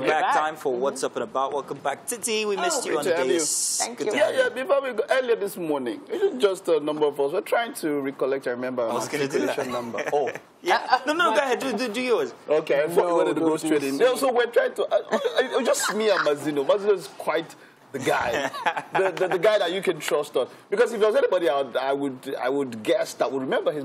Back, time for What's Up and About. Welcome back, Titi. We missed Oh, you on to the have you. Thank Good you. Yeah, yeah, before we go, earlier this morning, it was just a number of us. We're trying to recollect, I remember, I was gonna do that. number. Oh, Yeah. No, no, go ahead. Do, do, do yours. okay. I thought we wanted to go straight in. Yeah, so we're trying to, uh, uh, uh, just me and Mazino. Mazino is quite the guy, the, the, the guy that you can trust on. Because if there was anybody out, I would, I would guess that would remember his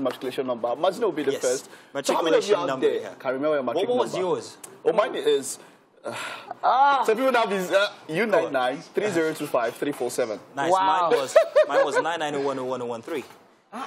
matriculation number. Mazino would be the Yes. first. So how many of you Matriculation out number, there yeah. can remember your What, matric what was number? yours? Oh, mine is. Uh, So people now is uh, U99 3025 347. Nice. Wow. Mine was mine was nine nine one one one three.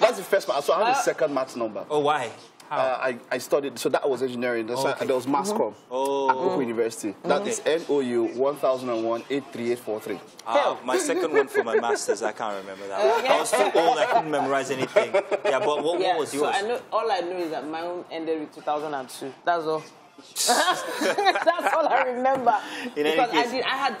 That's the first math. So I have the second maths number. Oh, why? How? Uh, I, I studied, so that was engineering. That's why- Okay. there was mass com Oh. at Coco University. That is NOU 1001 83843. Uh, my second one for my masters, I can't remember that. one. I was too old, I couldn't memorize anything. Yeah, but what, Yeah, what was so yours? I know all I know is that my own ended with 2002. That's all. That's all I remember. In any because case- I did, I had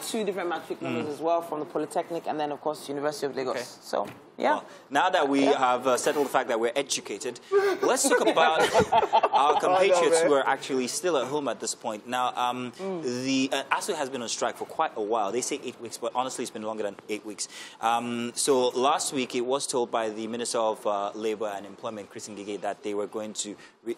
two different matric numbers as well from the Polytechnic and then of course University of Lagos. Okay. So yeah. Well, now that we have uh, settled the fact that we're educated, let's talk about our compatriots man. who are actually still at home at this point. Now, um, the uh, ASUU has been on strike for quite a while. They say eight weeks, but honestly, it's been longer than eight weeks. Um, so last week, it was told by the Minister of uh, Labour and Employment, Chris Ngige, that they were going to re-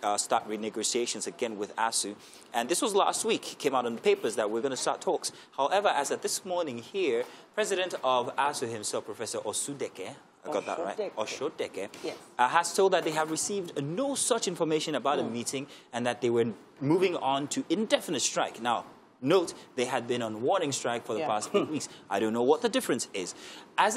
uh, start renegotiations again with ASUU. And this was last week. Came out in the papers that we're going to start talks. However, as of this morning here, President of ASUU himself, Professor Osodeke, I got that right. Oshodeke. Yes. uh, has told that they have received no such information about a meeting and that they were moving on to indefinite strike. Now, note they had been on warning strike for the Yeah. past eight hmm. weeks. I don't know what the difference is. As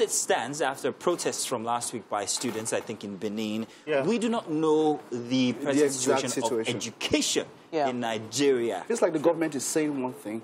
it stands, after protests from last week by students, I think in Benin, Yeah. we do not know the present exact situation, situation. of education Yeah. in Nigeria. Feels like the government is saying one thing,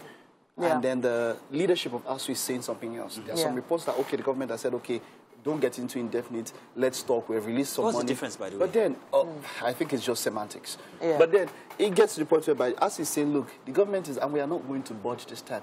Yeah. and then the leadership of ASUU is saying something else. There are some reports that, okay, the government has said, okay, don't get into indefinite, let's talk, we've released some What's the money. difference, by the way? But way? then, oh, I think it's just semantics. Yeah. But then, it gets to the point whereby ASUU is saying, look, the government is, and we are not going to budge this time.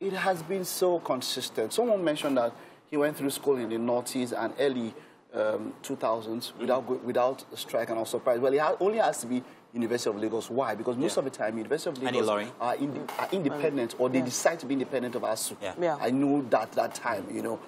It has been so consistent. Someone mentioned that he went through school in the noughties and early um, 2000s hmm. without, go- without a strike, and I was surprised. Well, it ha- only has to be University of Lagos. Why? Because most Yeah. of the time, University of Lagos are, inde- are independent or they decide to be independent of ASUU. Yeah. Yeah. I knew that that time, you know.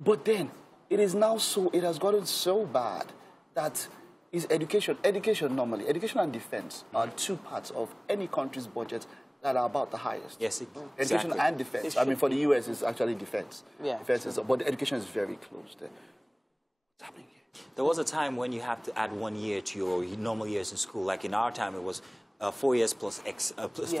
But then, it is now so, it has gotten so bad that is education. Education normally, education and defense are mm-hmm. two parts of any country's budget that are about the highest. Yes, it- Education exactly. and defense. I mean, for the US, it's actually defense. Yeah. Defense is, but education is very close there. What's happening here? There was a time when you have to add one year to your normal years in school. Like in our time, it was uh, four years plus X, uh, plus four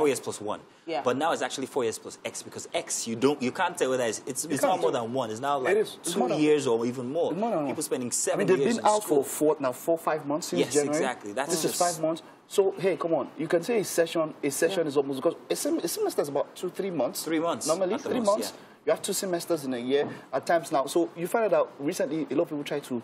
Yeah. years plus one. Yeah. But now it's actually four years plus X because X you don't you can't tell whether it's it's, it's not more than one. It's now like is. It's two years or even more. More. People spending seven. I mean, they've years been out school. for four, now four, five months since Yes, January. exactly. That's this is just- five months. So, hey, come on. You can say a session, a session is almost, because a, sem- a semester is about two, three months. Three months, Normally, three most, months. You have two semesters in a year at times now. So you find out recently, a lot of people try to,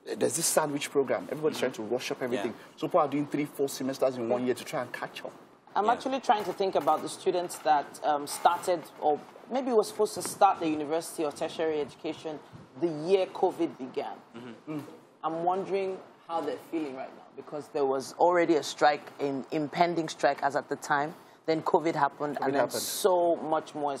there's this sandwich program. Everybody's trying to rush up everything. Yeah. So people are doing three, four semesters in one year to try and catch up. I'm Yeah. actually trying to think about the students that um, started, or maybe were supposed to start the university or tertiary education the year COVID began. Mm-hmm. I'm wondering how they're feeling right now because there was already a strike, an impending strike as at the time. Then COVID happened, and then happened. so much more is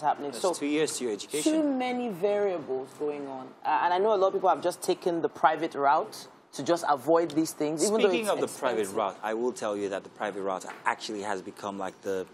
happening. That's so two years to your education. too many variables going on, uh, and I know a lot of people have just taken the private route to just avoid these things. Speaking of the private route, I will tell you that the private route actually has become like the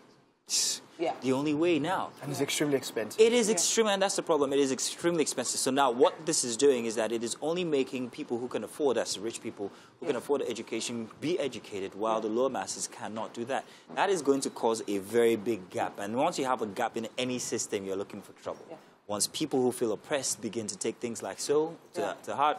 Yeah. the only way now. And it's extremely expensive. It is extremely, and that's the problem. It is extremely expensive. So now, what this is doing is that it is only making people who can afford, us, rich people who can afford education, be educated, while the lower masses cannot do that. That is going to cause a very big gap. And once you have a gap in any system, you're looking for trouble. Yeah. Once people who feel oppressed begin to take things like so to, Yeah. to heart.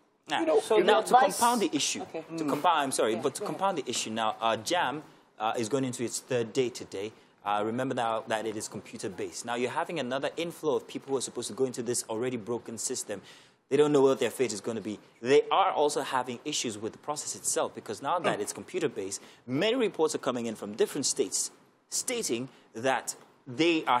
Nah. know, So now, to advice- compound the issue, Okay. to compound, I'm sorry, Yeah, but to go compound the issue now, uh, JAMB uh, is going into its third day today. Uh, remember now that it is computer based. Now you're having another inflow of people who are supposed to go into this already broken system. They don't know what their fate is going to be. They are also having issues with the process itself because now that it's computer based, many reports are coming in from different states stating that they are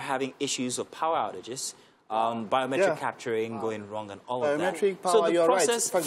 having issues of power outages. Um, biometric Yeah. capturing going wrong and all of that. Biometric so the you're right. process fact,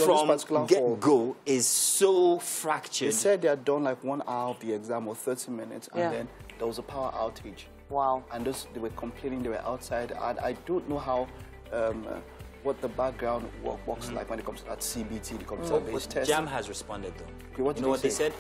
from get-go is so fractured. They said they had done like one hour of the exam or 30 minutes, and Yeah. then there was a power outage. Wow. And those, they were complaining, they were outside. And I don't know how, um, uh, what the background work, works like when it comes to that CBT, the computer-based test. JAMB has responded though. Okay, what you know what they said?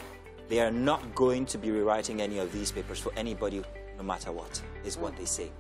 They are not going to be rewriting any of these papers for anybody, no matter what, is what they say.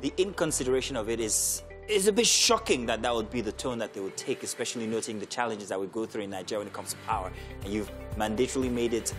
The inconsideration of it is is a bit shocking that that would be the tone that they would take, especially noting the challenges that we go through in Nigeria when it comes to power. And you've mandatorily made it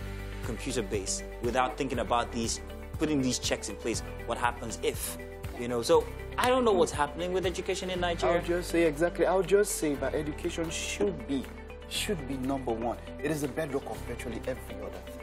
computer-based without thinking about these, putting these checks in place. What happens if, you know? So I don't know what's happening with education in Nigeria. I'll just say exactly. I'll just say that education should be should be number one. It is the bedrock of virtually every other thing.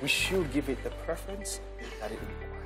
We should give it the preference that it requires.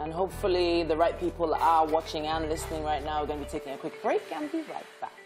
And hopefully the right people are watching and listening right now. We're going to be taking a quick break and be right back.